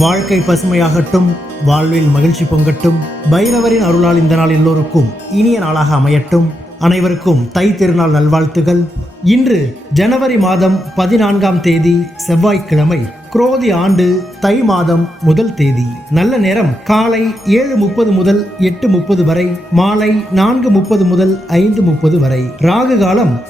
வாழ்க்கை பசுமையாகட்டும் வாழ்வில் மகிழ்ச்சி பொங்கட்டும் பைரவரின் அருளால் இந்த நாள் எல்லோருக்கும் இனிய நாளாக அமையட்டும். அனைவருக்கும் தை திருநாள் நல்வாழ்த்துகள். இன்று ஜனவரி மாதம் பதினான்காம் தேதி செவ்வாய்க்கிழமை குரோதி ஆண்டு தை மாதம் முதல் தேதி. நல்ல நேரம். காலை ஏழு முப்பது முதல் எட்டு முப்பது வரை மாலை நான்கு முப்பது முதல் ஐந்து முப்பது வரை. ராகு காலம்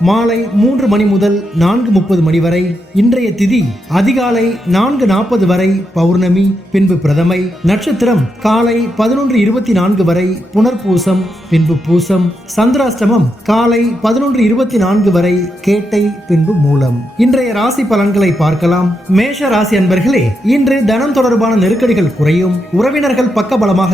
மாலை மூன்று மணி முதல் நான்கு முப்பது மணி வரை. இன்றைய திதி அதிகாலை நான்கு நாற்பது வரை பௌர்ணமி பின்பு பிரதமை. நட்சத்திரம் காலை பதினொன்று இருபத்தி நான்கு வரை புனர்பூசம் பின்பு பூசம். சந்திராஷ்டமம் காலை பதினொன்று இருபத்தி நான்கு வரை கேட்டை பின்பு மூலம். இன்றைய ராசி பலன்களை பார்க்கலாம். மேஷ ராசி ராசி அன்பர்களே இன்று தனம் தொடர்பான நெருக்கடிகள் குறையும் உறவினர்கள் பக்கபலமாக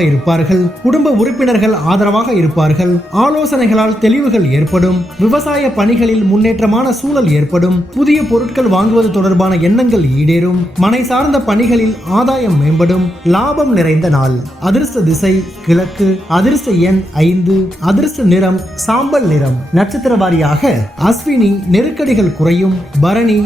இருப்பார்கள் குடும்ப உறுப்பினர்கள் ஆதரவாக இருப்பார்கள் ஆலோசனைகளால் தெளிவுகள் ஏற்படும் விவசாய பணிகளில் முன்னேற்றமான சூழல் ஏற்படும் புதிய பொருட்கள் வாங்குவது தொடர்பான எண்ணங்கள் ஈடேறும் மனை சார்ந்த பணிகளில் ஆதாயம் மேம்படும் லாபம் நிறைந்த நாள். அதிர்ஷ்ட திசை கிழக்கு அதிர்ஷ்ட எண் ஐந்து அதிர்ஷ்ட நிறம் சாம்பல் நிறம். நட்சத்திர வாரியாக அஸ்வினி நெருக்கடிகள் குறையும் பரணி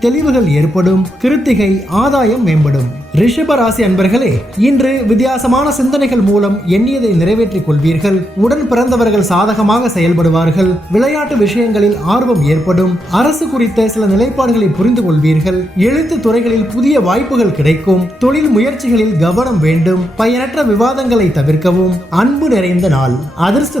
தெளிவுகள் ஏற்படும் கிருத்திகை ஆதாயம் மேம்படும். ரிஷப ராசி அன்பர்களே இன்று வித்தியாசமான சிந்தனைகள் மூலம் எண்ணியதை நிறைவேற்றிக் கொள்வீர்கள். உடன் பிறந்தவர்கள் சாதகமாக செயல்படுவார்கள். விளையாட்டு விஷயங்களில் ஆர்வம் ஏற்படும். அரசு குறித்த சில நிலைப்பாடுகளை புரிந்து கொள்வீர்கள். எழுத்து துறைகளில் புதிய வாய்ப்புகள் கிடைக்கும். தொழில் முயற்சிகளில் கவனம் வேண்டும். பயனற்ற விவாதங்களை தவிர்க்கவும். அன்பு நிறைந்த நாள். அதிர்ஷ்ட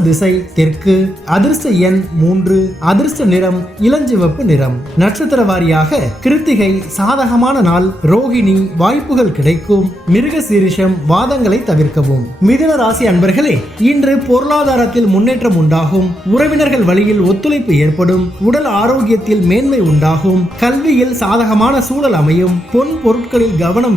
திசை தெற்கு. அதிர்ஷ்ட எண் மூன்று. அதிர்ஷ்ட நிறம் இளஞ்சிவப்பு நிறம். நட்சத்திர வாரியாக கிருத்திகை சாதகமான நாள் ரோகிணி வாய்ப்புகள் கிடைக்கும். மிருக சீரிஷம் வாதங்களை தவிர்க்கவும். மிதுன ராசி அன்பர்களே இன்று பொருளாதாரத்தில் முன்னேற்றம் உண்டாகும். உறவினர்கள் வழியில் ஒத்துழைப்பு ஏற்படும். உடல் ஆரோக்கியத்தில் மேன்மை உண்டாகும். கல்வியில் சாதகமான சூழல் அமையும். பொன் பொருட்களில் கவனம்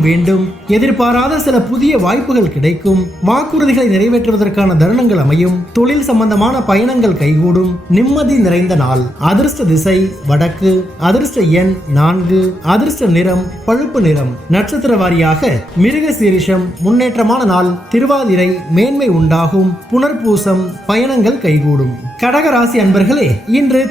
வேண்டும். எதிர்பாராத சில புதிய வாய்ப்புகள் கிடைக்கும். வாக்குறுதிகளை நிறைவேற்றுவதற்கான தருணங்கள் அமையும். தொழில் சம்பந்தமான பயணங்கள் கைகூடும். நிம்மதி நிறைந்த நாள். அதிர்ஷ்ட திசை வடக்கு. அதிர்ஷ்ட எண் நான்கு. அதிர்ஷ்ட நிறம் பழுப்பு நிறம் நட்சத்திர வாரியாக மிருக சீரிஷம் முன்னேற்றமான நாள் திருவாதிரை மேன்மை உண்டாகும் புனர்பூசம் பயணங்கள் கைகூடும். கடகராசி அன்பர்களே இன்று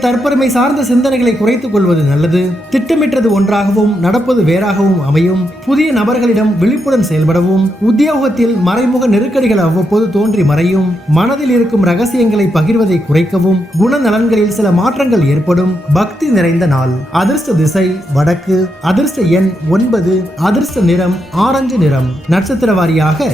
தற்பெருமை சார்ந்த சிந்தனைகளை குறைத்துக் கொள்வது நல்லது. திட்டமிட்டது ஒன்றாகவும் நடப்பது வேறாகவும் அமையும். புதிய நபர்களிடம் விழிப்புடன் செயல்படவும் உத்தியோகத்தில் மறைமுக நெருக்கடிகள் அவ்வப்போது தோன்றி மறையும். மனதில் இருக்கும் ரகசியங்களை பகிர்வதை குறைக்கவும் குணநலன்களில் சில மாற்றங்கள் ஏற்படும். பக்தி நிறைந்த நாள். அதிர்ஷ்ட திசை வடக்கு. அதிர்ஷ்ட எண் ஒன்பது. உள்ளது அதிர்ஷ்ட நிறம் ஆரஞ்சு நிறம். நட்சத்திர வாரியாக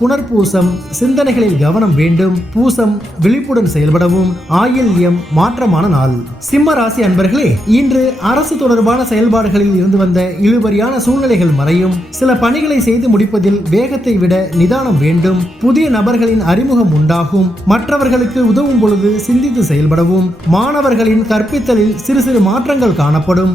புனர்பூசம் சிந்தனைகளில் கவனம் வேண்டும் பூசம் விழிப்புடன் செயல்படவும் ஆயில்யம் மாற்றமான நாள். சிம்ம ராசி அன்பர்களே இன்று அரசு தொடர்பான செயல்பாடுகளில் இருந்து வந்த இழுபறியான சூழ்நிலைகள் மறையும். சில பணிகளை செய்து முடிப்பதில் வேகத்தை விட நிதானம் வேண்டும். புதிய நபர்களின் அறிமுகம் உண்டாகும். மற்றவர்களுக்கு உதவும் பொழுது சிந்தித்து செயல்படவும். மாணவர்களின் கற்பித்தலில் சிறு சிறு மாற்றங்கள் காணப்படும்.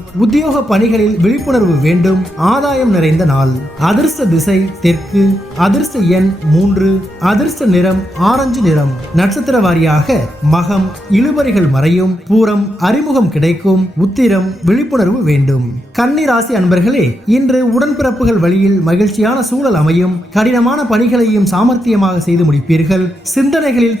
உத்தியோக பணிகளில் விழிப்புணர்வு வேண்டும். ஆதார ஆதாயம் நிறைந்த நாள். அதிர்ஷ்ட திசை தெற்கு அதிர்ஷ்ட எண் மூன்று அதிர்ஷ்ட நிறம் ஆரஞ்சு நிறம். நட்சத்திர வாரியாக மகம் இழுபறிகள் மறையும் பூரம் அறிமுகம் கிடைக்கும் உத்திரம் விழிப்புணர்வு வேண்டும். கன்னி ராசி அன்பர்களே இன்று உடன்பிறப்புகள் வழியில் மகிழ்ச்சியான சூழல் அமையும். கடினமான பணிகளையும் சாமர்த்தியமாக செய்து முடிப்பீர்கள். சிந்தனைகளில்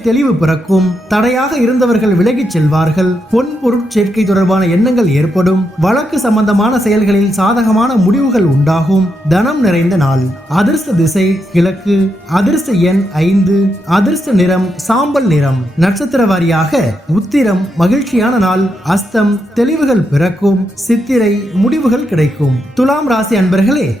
தெளிவு பிறக்கும். தடையாக இருந்தவர்கள் விலகிச் செல்வார்கள். பொன் பொருட்சேர்க்கை தொடர்பான எண்ணங்கள் ஏற்படும். வழக்கு சம்பந்தமான செயல்களில் சாதகமான முடிவுகள் உண்டாகும். தனம் நிறைந்த நாள். அதிர்ஷ்ட திசை கிழக்கு. அதிர்ஷ்ட எண் ஐந்து. அதிர்ஷ்ட நிறம் சாம்பல் நிறம். நட்சத்திர வாரியாக உத்திரம் மகிழ்ச்சியான நாள். அஸ்தம் தெளிவுகள் பிறக்கும். சித்திரை முடிவுகள் கிடைக்கும். துலாம் ராசி அன்பர்களே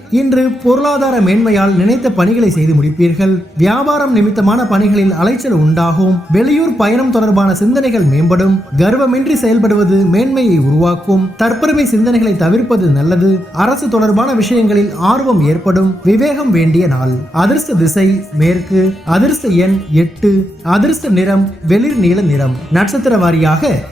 இன்று பொருளாதார மேன்மையால் நினைத்த பணிகளை செய்து முடிப்பீர்கள். வியாபாரம் நிமித்தமான பணிகளில் அலைச்சல் உண்டாகும். வெளியூர் பயணம் தொடர்பான சிந்தனைகள் மேம்படும். கர்வமின்றி செயல்படுவது மேன்மையை உருவாக்கும். தற்பெருமை சிந்தனைகளை தவிர்ப்பது நல்லது. அரசு தொடர்பான விஷயம் விஷயங்களில் ஆர்வம் ஏற்படும் விவேகம் வேண்டிய நாள். அதிர்ஷ்ட திசை மேற்கு அதிர்ஷ்ட எண் எட்டு அதிர்ஷ்ட நிறம் வெளிர் நீல நிறம். நட்சத்திர வாரியாக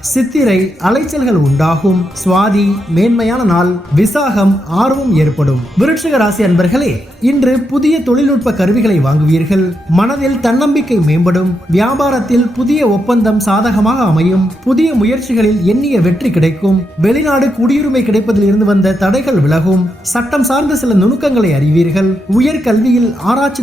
சித்திரை அலைச்சல்கள் உண்டாகும். சுவாதி மேன்மையான நாள் விசாகம் ஆர்வம் ஏற்படும். விருட்சக ராசி அன்பர்களே இன்று புதிய தொழில்நுட்ப கருவிகளை வாங்குவீர்கள். மனதில் தன்னம்பிக்கை மேம்படும். வியாபாரத்தில் புதிய ஒப்பந்தம் சாதகமாக அமையும். புதிய முயற்சிகளில் எண்ணிய வெற்றி கிடைக்கும். வெளிநாடு குடியுரிமை கிடைப்பதில் இருந்து வந்த தடைகள் விலகும். சட்டம் சார்ந்த சில நுணுக்கங்களை அறிவீர்கள். உயர் கல்வியில் ஆராய்ச்சி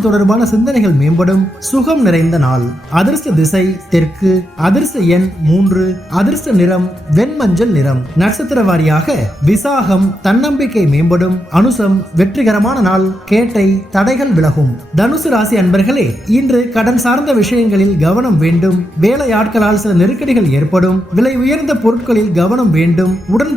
தொடர்பான சிந்தனைகள் மேம்படும். சுகம் நிறைந்த நாள். அதிர்ஷ்ட திசை தெற்கு. அதிர்ஷ்ட எண் மூன்று. அதிர்ஷ்ட நிறம் வெண்மஞ்சள் நிறம். நட்சத்திர வாரியாக விசாகம் தன்னம்பிக்கை மேம்படும். அனுசம் வெற்றிகரமான நாள். கேட்டை தடைகள் விலகும். தனுசு ராசி அன்பர்களே இன்று கடன் சார்ந்த விஷயங்களில் கவனம் வேண்டும். வேலையாட்களால் சில நெருக்கடிகள் ஏற்படும். விலை உயர்ந்த பொருட்களில் கவனம் வேண்டும். உடன்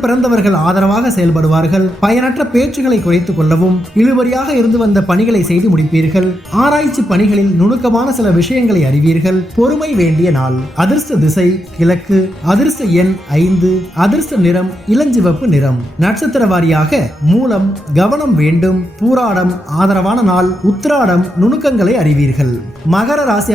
பிறந்தவர்கள் ஆதரவாக செயல்படுவார்கள். பயனற்ற பேச்சுகளை குறைத்துக் கொள்ளவும் இழுபறியாக இருந்து வந்த பணிகளை செய்து முடிப்பீர்கள். ஆராய்ச்சி பணிகளில் நுணுக்கமான சில விஷயங்களை அறிவீர்கள். பொறுமை வேண்டிய நாள். அதிர்ஷ்ட திசை கிழக்கு. அதிர்ஷ்ட எண் ஐந்து. அதிர்ஷ்ட நிறம் இளஞ்சிவப்பு நிறம். நட்சத்திர வாரியாக மூலம் கவனம் வேண்டும். பூராடம் ஆதரவான நாள். உத்திராடம் நுணுக்கங்களை அறிவீர்கள். மகர ராசி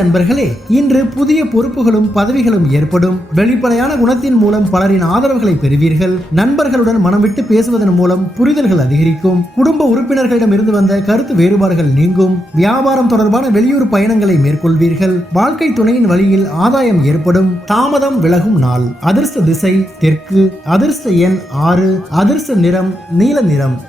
அன்பர்களே இன்று புதிய பொறுப்புகளும் பதவிகளும் ஏற்படும். வெளிப்படையான குணத்தின் மூலம் பலரின் ஆதரவுகளை பெறுவீர்கள். நண்பர்களுடன் மனம் விட்டு பேசுவதன் மூலம் புரிதல்கள் அதிகரிக்கும். குடும்ப உறுப்பினர்களிடம் இருந்து வந்த கருத்து வேறுபாடுகள் நீங்கும். வியாபாரம் தொடர்பான வெளியூர் பயணங்களை மேற்கொள்வீர்கள். வாழ்க்கை துணையின் வழியில் ஆதாயம் ஏற்படும். தாமதம் விலகும் நாள். அதிர்ஷ்ட திசை தெற்கு. அதிர்ஷ்ட எண் ஆறு. அதிர்ஷ்ட நிறம் நீல நிறம்.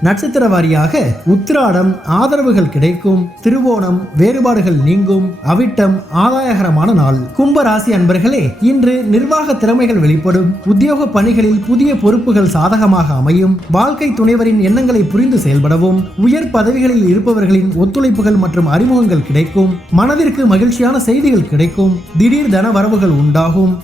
நட்சத்திர வாரியாக உத்திராடம் ஆதரவுகள் கிடைக்கும். திருவோணம் வேறுபாடுகள் நீங்கும். அவிட்டம் ஆதாயகரமான நாள். கும்ப ராசி அன்பர்களே இன்று நிர்வாக திறமைகள் வெளிப்படும். உத்தியோக பணிகளில் புதிய பொறுப்புகள் சாதகமாக அமையும். வாழ்க்கை துணைவரின் எண்ணங்களை புரிந்து செயல்படவும் உயர் பதவிகளில் இருப்பவர்களின் ஒத்துழைப்புகள் மற்றும் அறிமுகங்கள் கிடைக்கும் மனதிற்கு மகிழ்ச்சியான செய்திகள் கிடைக்கும் திடீர் தன வரவுகள் உண்டாகும்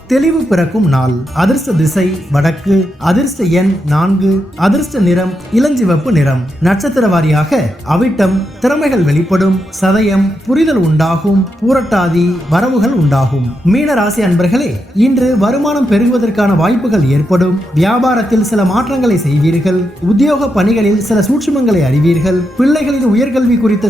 தெளிவு பிறக்கும் நாள். அதிர்ஷ்ட திசை வடக்கு அதிர்ஷ்ட எண் நான்கு அதிர்ஷ்ட நிறம் இளஞ்சிவப்பு நிறம். நட்சத்திர வாரியாக அவிட்டம் திறமைகள் வெளிப்படும் சதயம் புரிதல் உண்டாகும் பூரட்டாதி வரவுகள் உண்டாகும். மீன ராசி அன்பர்களே இன்று வருமானம் பெருகுவதற்கான வாய்ப்புகள் ஏற்படும். வியாபாரத்தில் சில மாற்றங்களை செய்வீர்கள். உத்தியோக பணிகளில் சில சூட்சுமங்கள் அறிவீர்கள். பிள்ளைகளின் உயர்கல்வி குறித்த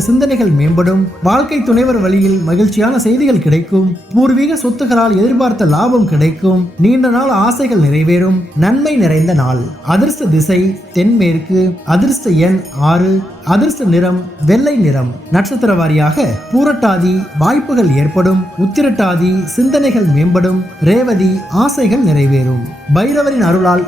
சிந்தனைகள் மேம்படும். வாழ்க்கை துணைவர் வழியில் மகிழ்ச்சியான செய்திகள் கிடைக்கும். பூர்வீக சொத்துகளால் எதிர்பார்த்த லாபம் கிடைக்கும். நீண்ட நாள் ஆசைகள் நிறைவேறும். நன்மை நிறைந்த நாள். அதிர்ஷ்ட திசை தென்மேற்கு. அதிர்ஷ்ட எண் ஆறு. அதிர்ஷ்ட நிறம் வெள்ளை நிறம். நட்சத்திர வாரியாக பூரட்டாதி வாய்ப்புகள் ஏற்படும். உத்திரட்டாதி சிந்தனைகள் மேம்படும். ரேவதி ஆசைகள் நிறைவேறும். பைரவரின் அருளால்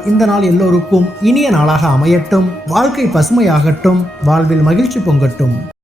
இந்த நாள் எல்லோருக்கும் இனிய நாளாக அமையட்டும். வாழ்க்கை பசுமையாகட்டும். வாழ்வில் மகிழ்ச்சி பொங்கட்டும்.